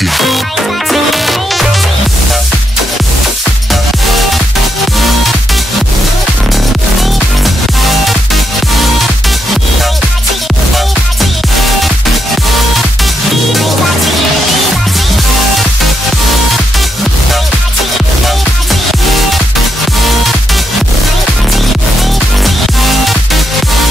Marquis.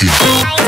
Kinky.